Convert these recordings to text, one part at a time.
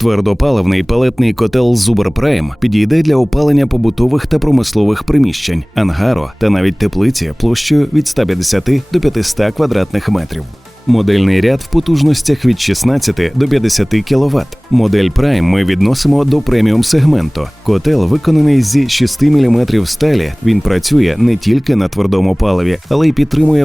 Твердопаливний палетний котел Зубер Прайм підійде для опалення побутових та промислових приміщень, ангаро та навіть теплиці площею від 150 до 500 квадратних метрів. Модельний ряд в потужностях від 16 до 50 кВт. Модель Prime ми відносимо до преміум сегменту. Котел виконаний зі 6 мм сталі. Він працює не тільки на твердому паливі, але й підтримує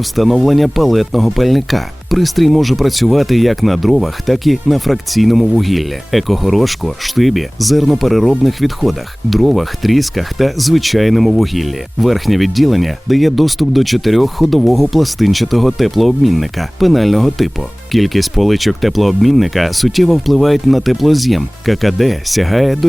встановлення палетного пальника. Пристрій може працювати як на дровах, так і на фракційному вугіллі, екогорошку, штибі, зернопереробних відходах, дровах, трісках та звичайному вугіллі. Верхнє відділення дає доступ до чотирьохходового пластинчатого теплообмінника пенального типу. Кількість поличок теплообмінника суттєво впливають на теплоз'єм. ККД сягає до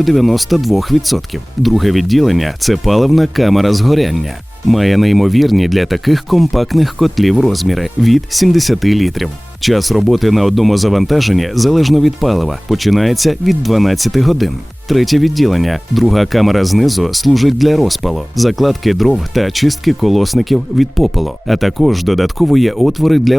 92%. Друге відділення це паливна камера згоряння. Має неймовірні для таких компактних котлів розміри від 70 літрів. Час роботи на одному завантаженні залежно від палива починається від 12 годин. Третє відділення, друга камера знизу служить для розпалу, закладки дров та чистки колосників від попелу, а також додатково є отвори для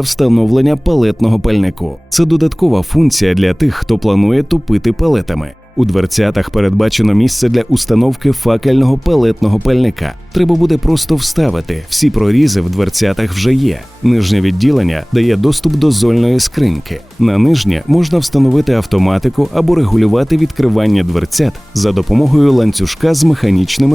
встановлення палетного пальнику. Це додаткова функція для тих, хто планує топити палетами. У дверцятах передбачено місце для установки факельного палетного пальника. Треба буде просто вставити. Всі прорізи в дверцятах вже є. Нижнє відділення дає доступ до зольної скриньки. На нижнє можна встановити автоматику або регулювати відкривання дверцят за допомогою ланцюжка з механічним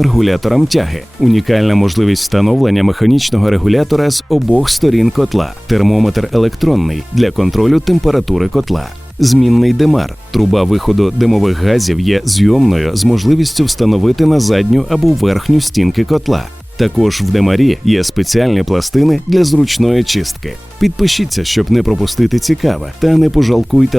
регулятором тяги. Унікальна можливість встановлення механічного регулятора з обох сторін котла. Термометр електронний для контролю температури котла. Змінний димар. Труба виходу димових газів є зйомною з можливістю встановити на задню або верхню стінки котла. Також в демарі є спеціальні пластини для зручної чистки. Підпишіться, щоб не пропустити цікаве, та не пожалкуйте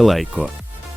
лайко.